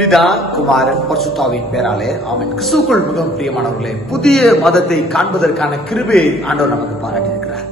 பிதா குமாரன் பர்சுத்தாவின் பேராலே அவன் கிறிஸ்துக்குள் மிகவும் பிரியமானவர்களே புதிய மதத்தை காண்பதற்கான கிருபையை ஆண்டவர் நமக்கு பாராட்டியிருக்கிறார்.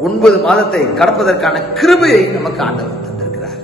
ஒன்பது மாதத்தை கடப்பதற்கான கிருபையை நமக்கு ஆண்டவர் தந்திருக்கிறார்.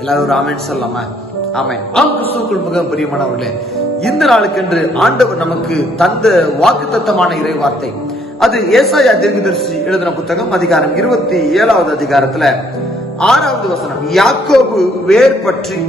எல்லாரும் ஒரு ஆமென் சொல்லாமா? ஆமேன். ஆம் கிறிஸ்துக்குள் மிகவும் பிரியமானவர்களே இந்த நாளுக்கென்று ஆண்டவர் நமக்கு தந்த வாக்கு தத்தமான இறை வார்த்தை அது ஏசாயா தீர்க்கதரிசி எழுதின புத்தகம் அதிகாரம் இருபத்தி ஏழாவது அதிகாரத்துல ஆறாவது வசனம் யாக்கோபு வேர் பற்றி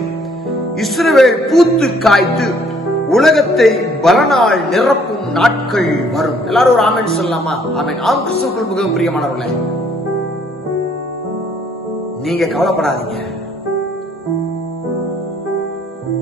இஸ்ரவேல் பூத்து காய்த்து உலகத்தை பலனால் நிரப்பும் நாட்கள் வரும். எல்லாரும் ஒரு ஆமன் சொல்லலாமா? ஆமன். ஆம் கிறிஸ்துக்குள் மிகவும் பிரியமானவர்களே நீங்க கவலைப்படாதீங்க.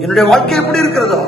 என்னுடைய வாழ்க்கை எப்படி இருக்கிறதோ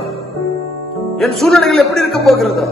என் சூழ்நிலைகள் எப்படி இருக்க போகிறதோ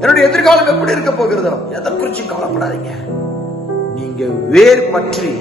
என்னுடைய எதிர்காலம் எப்படி இருக்க போகிறதோ எதை குறிச்சு கவலைப்படாதீங்க. நீங்க வேர் பற்றி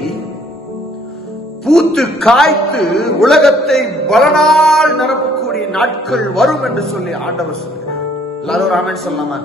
பூத்து காய்த்து உலகத்தை பலனால் நிரப்பக்கூடிய நாட்கள் வரும் என்று சொல்லி ஆண்டவர் சொல்கிறார். எல்லாரும் ஒரு ஆமென் சொல்லலாமா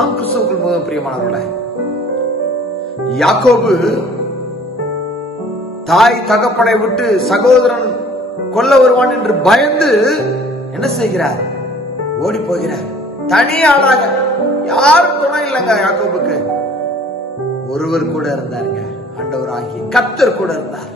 ஆம் கிறிஸ்துவுக்குள் மிகவும் பிரியமானவர்களே யாக்கோபு தாய் தகப்பனை விட்டு சகோதரன் கொல்ல வருவான் என்று பயந்து என்ன செய்கிறார்? ஓடி போகிறார். தனி ஆளாக யாரும் துணை இல்லைங்க யாக்கோபுக்கு. ஒருவர் கூட இருந்தாருங்க. ஆண்டவர் ஆகிய கத்தர் கூட இருந்தார்.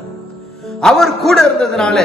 அவர் கூட இருந்ததுனால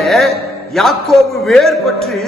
யாக்கோபு வேர் பற்றி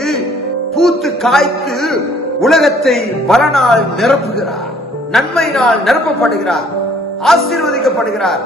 பூத்து காய்த்து உலகத்தை பலனால் நிரப்புகிறார் நன்மையினால் நிரப்பப்படுகிறார் ஆசீர்வதிக்கப்படுகிறார்.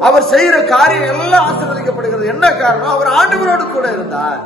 அவர் செய்யற காரியம் எல்லாம் ஆசீர்வதிக்கப்படுகிறது. என்ன காரணம்? அவர் ஆண்டவரோடு கூட இருந்தார்.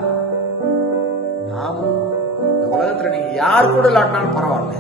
நாமும் இந்த உலகத்துல நீங்க யார் கூட விளாட்டினாலும் பரவாயில்ல.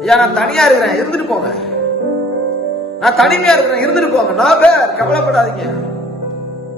ஐயா நான் தனியா இருக்கிறேன். இருந்துட்டு போங்க. நான் தனிமையா இருக்கிறேன். இருந்துட்டு போங்க. நான் பேர் கவலைப்படாதீங்க.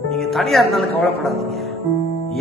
நீங்க தனியா இருந்தாலும் கவலைப்படாதீங்க.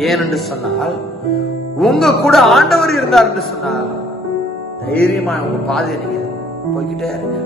ஏன் என்று சொன்னால் உங்க கூட ஆண்டவர் இருந்தார் என்று சொன்னால் தைரியமா உங்க பாதையை நீங்க போய்கிட்டே இருங்க.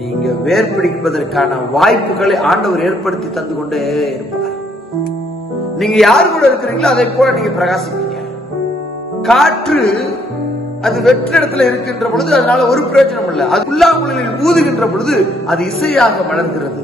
நீங்க வேர் பிடிப்பதற்கான வாய்ப்புகளை ஆண்டவர் ஏற்படுத்தி தந்து கொண்டே இருப்பார். நீங்க யார் கூட இருக்கிறீங்களோ அதை போல நீங்க பிரகாசிப்பீங்க. காற்று அது வெற்றிடத்துல இருக்கின்ற பொழுது அதனால ஒரு பிரயோஜனம் இல்லை. அது புல்லாங்குழலில் ஊதுகின்ற பொழுது அது இசையாக வளர்கிறது.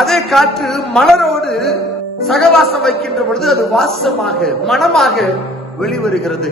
அதே காற்று மலரோடு சகவாசம் வைக்கின்ற பொழுது அது வாசமாக மனமாக வெளிவருகிறது.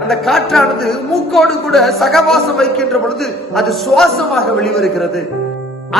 அந்த காற்றானது மூக்கோடு கூட சகவாசம் வைக்கின்ற பொழுது அது சுவாசமாக வெளிவருகிறது.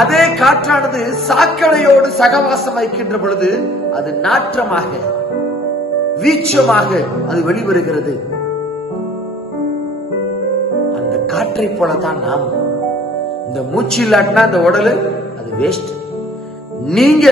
அதே காற்றானது சாக்கடையோடு சகவாசம் வைக்கின்ற பொழுது அது நாற்றமாக வீச்சமாக அது வெளிவருகிறது. அந்த காற்றை போலதான் நாம். இந்த மூச்சு இல்லாட்டினா அந்த உடலு அது வேஸ்ட் நீங்க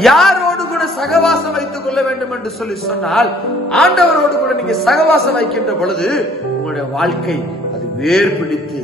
யாரோடு கூட சகவாசம் வைத்துக் கொள்ள வேண்டும் என்று சொல்லி சொன்னால் ஆண்டவரோடு கூட நீங்க சகவாசம் வைக்கின்ற பொழுது உங்களுடைய வாழ்க்கை அது வேர் பிடித்து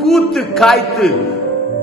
பூத்து காய்த்து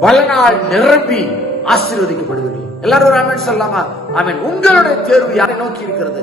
பலனால் நிரம்பி ஆசீர்வதிக்கப்படுவீர்கள் எல்லாரும் ஒரு ஆமென் சொல்லலாமா? ஆமென். உங்களுடைய தேர்வு யாரை நோக்கி இருக்கிறது?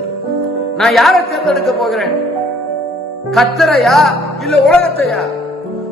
நான் யாரை தேர்ந்தெடுக்க போகிறேன்? கத்தரையா இல்ல உலகத்தையா?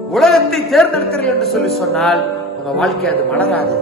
உலகத்தை தேர்ந்தெடுக்கிறீர்கள் என்று சொல்லி சொன்னால் உங்க வாழ்க்கை அது மலராது.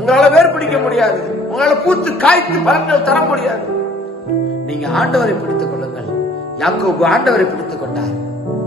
உங்களால வேர் பிடிக்க முடியாது. உங்களால பூத்து காய்த்து பலன்கள் தர முடியாது. நீங்க ஆண்டவரை பிடித்துக் கொள்ளுங்கள். யாக்கோபு ஆண்டவரை பிடித்துக் கொண்டார்.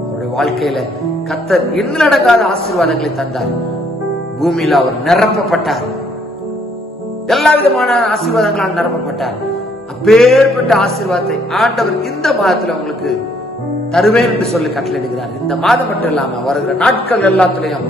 அவருடைய வாழ்க்கையில கத்தர் எண்ணிலடங்காத ஆசீர்வாதங்களை தந்தார். பூமியில அவர் நிரப்பப்பட்டார். எல்லா விதமான ஆசீர்வாதங்களால் நிரப்பப்பட்டார். அப்பேற்பட்ட ஆசீர்வாதத்தை ஆண்டவர் இந்த மாதத்துல உங்களுக்கு தருவேன் என்று சொல்லி கட்டளையிடுகிறார். இந்த மாதம் மட்டும் இல்லாம வருகிற நாட்கள் எல்லாத்துலயும்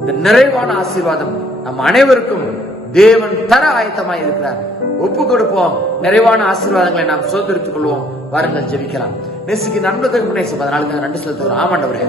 இந்த நிறைவான ஆசீர்வாதம் நம் அனைவருக்கும் தேவன் தர ஆயத்தமாய் இருக்கிறார். ஒப்பு கொடுப்போம் நிறைவான ஆசீர்வாதங்களை நாம் சுதந்திரித்துக் கொள்வோம். வாருங்கள் ஜெபிக்கலாம். நெசுக்கு நண்பர்கள் முன்னேசம் அதனால நன்றி செலுத்துகிறோம். ஆமாண்டவரே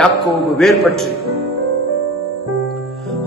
யாக்கோவு வேர் பற்றி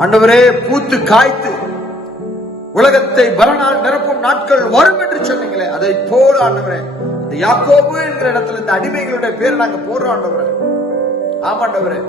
ஆண்டவரே பூத்து காய்த்து உலகத்தை பலனால் நிரப்பும் நாட்கள் வரும் என்று சொன்னீங்களே அதை போல ஆண்டவரே. இந்த யாக்கோபு என்ற இடத்துல இந்த அடிமைகளுடைய பேர் நாங்க போடுறோம் ஆண்டவரே. ஆமாண்டவரே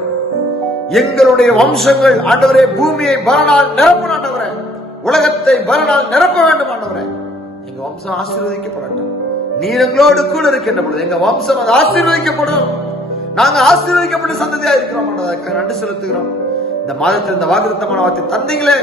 எங்களுடைய வம்சங்கள் ஆண்டவரே பூமியை பலனால் நிரப்பும் ஆண்டவரே. உலகத்தை பலனால் நிரப்ப வேண்டும் ஆண்டவரே. எங்க வம்சம் ஆசீர்வதிக்கப்படட்டும். நீர் எங்களோடு கூட இருக்கின்ற பொழுது எங்க வம்சம் அது ஆசீர்வதிக்கப்படும். நாங்க ஆசீர்வதிக்கப்பட்ட சந்ததியா இருக்கிறோம் ஆண்டவரே. நன்றி செலுத்துகிறோம். இந்த மாதத்தில் இந்த வாக்குத்தமான வார்த்தை தந்தீங்களே.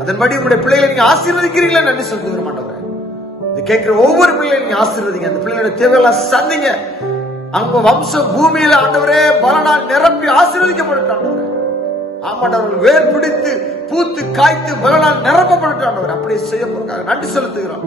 அதன்படி உங்களுடைய பிள்ளைகளை நீங்க ஆசீர்வதிக்கிறீங்களே நன்றி செலுத்துகிறோம் ஆண்டவரே. இது கேட்கிற ஒவ்வொரு பிள்ளையும் நீங்க ஆசீர்வதிங்க. அந்த பிள்ளைகளோட தேவையெல்லாம் சந்திங்க. அவங்க வம்ச பூமியில ஆண்டவரே பலனால் நிரப்பி ஆசீர்வதிக்கப்பட்டு ஆண்டவரே. ஆமாண்டவர்கள் வேர் பிடித்து பூத்து காய்த்து பலனால் நிரப்பப்பட்டு ஆண்டவர் அப்படியே செய்ய போறாங்க நன்றி செலுத்துகிறோம்.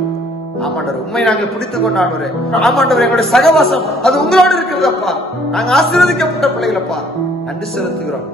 ஆமாண்டவர் உண்மை நாங்கள் பிடித்துக் கொண்டாடுவரே ஆமாண்டவர் எங்களுடைய சகவாசம் அது உங்களோடு இருக்கிறதப்பா. நாங்க ஆசீர்வதிக்கப்பட்ட பிள்ளைகளப்பா. நன்றி செலுத்துகிறோம்.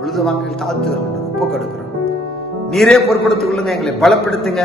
உழுது வாங்கல் தாழ்த்துகிறோம் ஒப்பு கொடுக்கிறோம். நீரே பொறுப்படுத்திக் கொள்ளுங்க எங்களை பலப்படுத்துங்க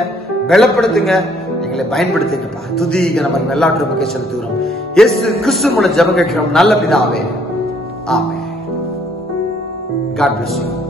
பலப்படுத்துங்க எங்களை பயன்படுத்துங்கப்பா. துதிக நம்ம எல்லாற்றும் மக்கள் செலுத்துகிறோம். இயேசு கிறிஸ்து மூலம் ஜபம் கேட்கிறோம். நல்ல பிதாவே. ஆமே காட் bless you.